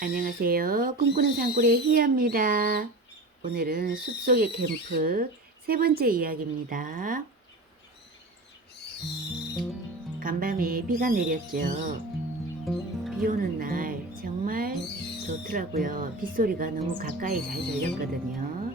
안녕하세요. 꿈꾸는 산골의 희야입니다. 오늘은 숲속의 캠프 세 번째 이야기입니다. 간밤에 비가 내렸죠. 비 오는 날 정말 좋더라고요. 빗소리가 너무 가까이 잘 들렸거든요.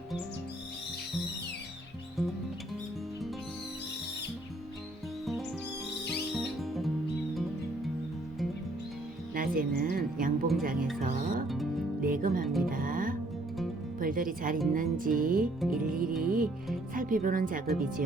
잘 있는지 일일이 살펴보는 작업이죠.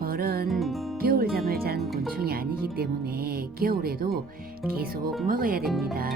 벌은 겨울잠을 잔 곤충이 아니기 때문에 겨울에도 계속 먹어야 됩니다.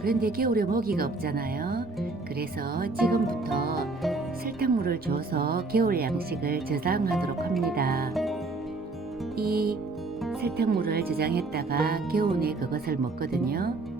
그런데 겨울에 먹이가 없잖아요. 그래서 지금부터 설탕물을 줘서 겨울 양식을 저장하도록 합니다. 이 설탕물을 저장했다가 겨우내 그것을 먹거든요.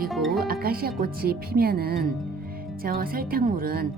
그리고 아카시아 꽃이 피면은 저 설탕물은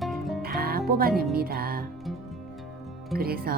다 뽑아냅니다. 그래서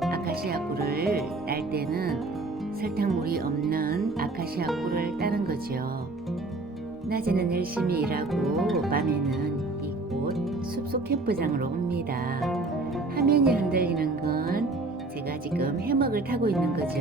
아카시아 꿀을 딸 때는 설탕물이 없는 아카시아 꿀을 따는 거죠. 낮에는 열심히 일하고 밤에는 이곳 숲속 캠프장으로 옵니다. 화면이 흔들리는 건 제가 지금 해먹을 타고 있는 거죠.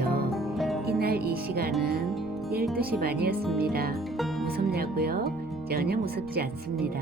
이날 이 시간은 12시 반이었습니다. 무섭냐고요? 전혀 무섭지 않습니다.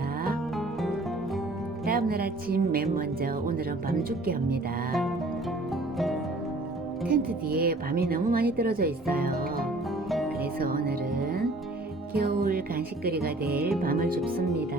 다음날 아침 맨 먼저 오늘은 밤 죽게 합니다. 텐트 뒤에 밤이 너무 많이 떨어져 있어요. 그래서 오늘은 겨울 간식거리가 될 밤을 줍습니다.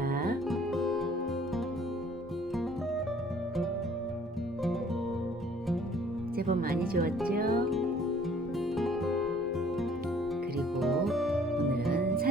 제법 많이 주었죠?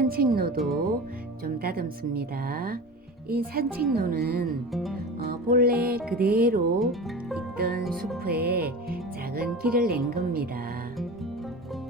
산책로도 좀 다듬습니다. 이 산책로는 어, 본래 그대로 있던 숲에 작은 길을 낸 겁니다.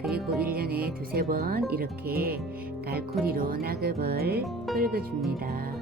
그리고 1년에 두세 번 이렇게 갈고리로 낙엽을 긁어줍니다.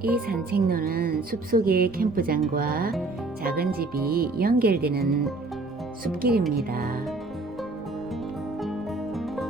이 산책로는 숲속의 캠프장과 작은 집이 연결되는 숲길입니다.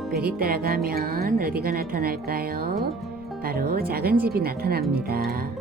별이 따라가면 어디가 나타날까요? 바로 작은 집이 나타납니다.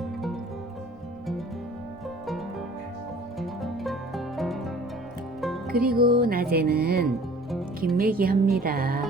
그리고 낮에는 김매기 합니다.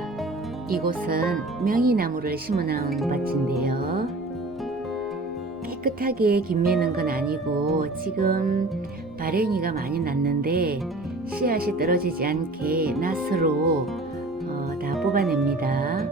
이곳은 명이나무를 심어 놓은 밭인데요. 깨끗하게 김매는 건 아니고 지금 발행이가 많이 났는데 씨앗이 떨어지지 않게 낫으로 어, 다 뽑아냅니다.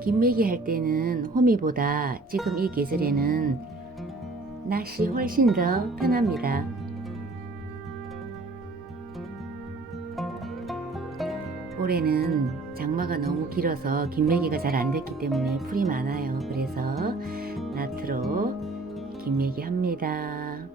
김매기 할 때는 호미보다 지금 이 계절에는 낫이 훨씬 더 편합니다. 올해는 장마가 너무 길어서 김매기가 잘 안 됐기 때문에 풀이 많아요. 그래서 나트로 김매기 합니다.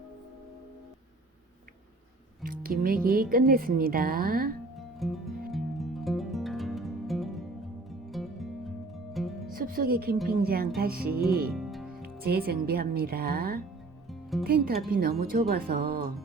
김매기 끝냈습니다. 숲속의 캠핑장 다시 재정비합니다. 텐트 앞이 너무 좁아서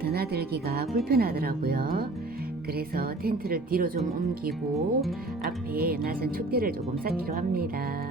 드나들기가 불편하더라고요. 그래서 텐트를 뒤로 좀 옮기고 앞에 나선 축대를 조금 쌓기로 합니다.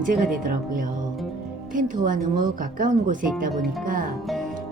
문제가 되더라고요. 텐트와 너무 가까운 곳에 있다 보니까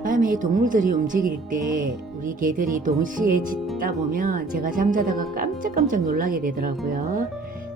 밤에 동물들이 움직일 때 우리 개들이 동시에 짖다 보면 제가 잠자다가 깜짝깜짝 놀라게 되더라고요.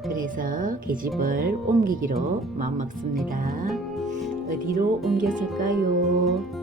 그래서 계집을 옮기기로 마음먹습니다. 어디로 옮겼을까요?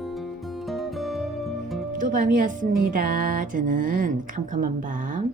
또 밤이 왔습니다. 저는 캄캄한 밤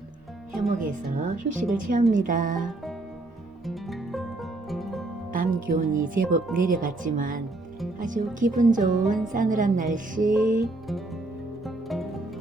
해먹에서 휴식을 취합니다. 밤 기온이 제법 내려갔지만 아주 기분 좋은 싸늘한 날씨.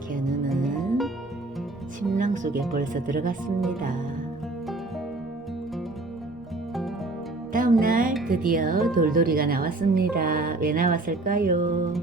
견우는 침낭 속에 벌써 들어갔습니다. 다음 날 드디어 돌돌이가 나왔습니다. 왜 나왔을까요?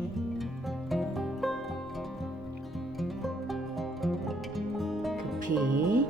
급히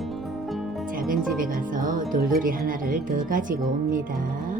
작은 집에 가서 돌돌이 하나를 더 가지고 옵니다.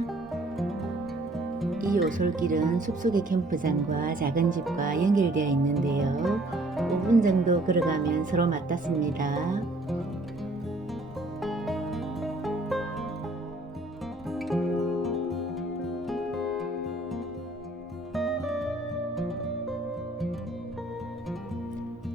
이 오솔길은 숲속의 캠프장과 작은 집과 연결되어 있는데요. 5분 정도 걸어가면 서로 맞닿습니다.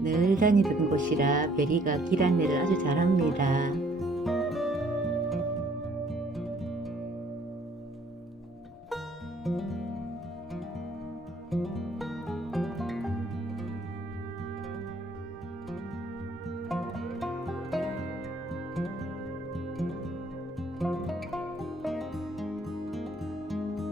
늘 다니던 곳이라 베리가 길 안내를 아주 잘합니다.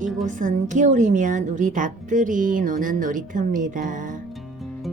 이곳은 겨울이면 우리 닭들이 노는 놀이터입니다.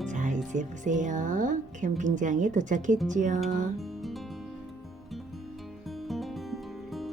자, 이제 보세요. 캠핑장에 도착했지요.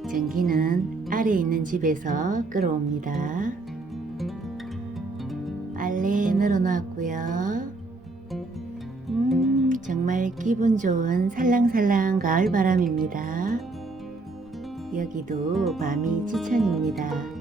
전기는 아래 있는 집에서 끌어옵니다. 빨래 널어놨고요. 음, 정말 기분 좋은 살랑살랑 가을 바람입니다. 여기도 밤이 지천입니다.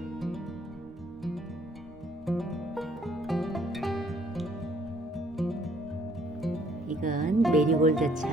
이건 메리골드 차.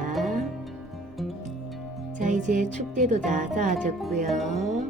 자, 이제 축대도 다 쌓아졌고요.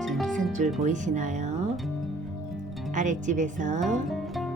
전기 선줄 보이시나요? 아랫집에서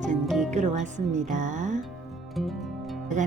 전기 끌어왔습니다.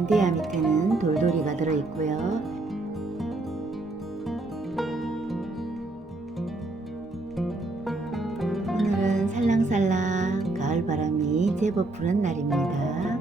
대야 밑에는 돌돌이가 들어있고요. 제법 부는 날입니다.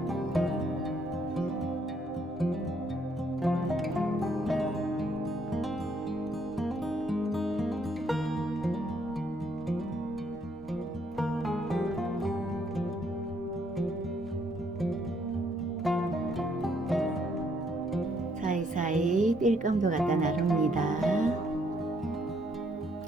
사이사이 띨감도 갖다 나릅니다.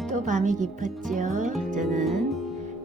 또 밤이 깊었죠. 저는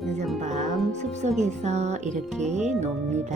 늦은 밤 숲속에서 이렇게 놉니다.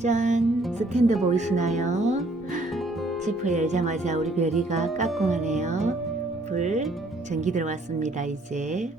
짠! 스탠드 보이시나요? 지퍼 열자마자 우리 별이가 까꿍하네요. 불, 전기 들어왔습니다, 이제.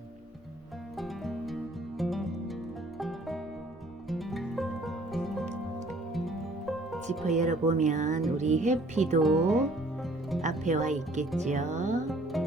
지퍼 열어보면 우리 해피도 앞에 와 있겠죠.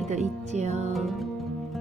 해피도 있죠.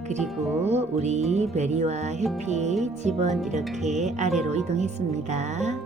그리고 우리 베리와 해피 집은 이렇게 아래로 이동했습니다.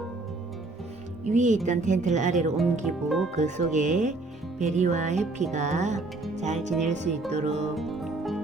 위에 있던 텐트를 아래로 옮기고 그 속에 베리와 해피가 잘 지낼 수 있도록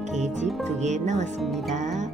계집 두 개 넣었습니다.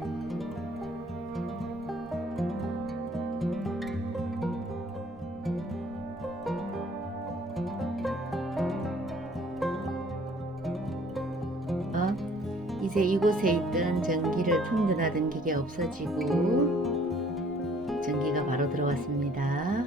기계 없어지고 전기가 바로 들어왔습니다.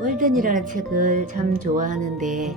월든이라는 책을 참 좋아하는데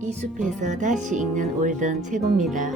이 숲에서 다시 읽는 월든 최고입니다.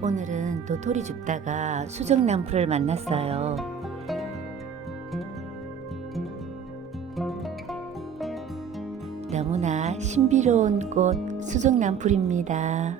오늘은 도토리 줍다가 수정남풀을 만났어요. 신비로운 꽃 수정남풀입니다.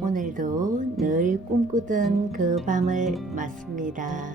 오늘도 늘 꿈꾸던 그 밤을 맞습니다.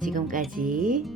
지금까지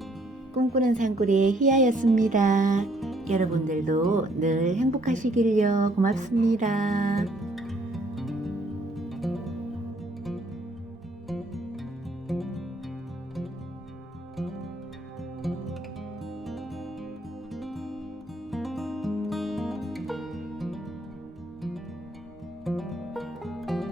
꿈꾸는 산골의 희야였습니다. 여러분들도 늘 행복하시길요. 고맙습니다.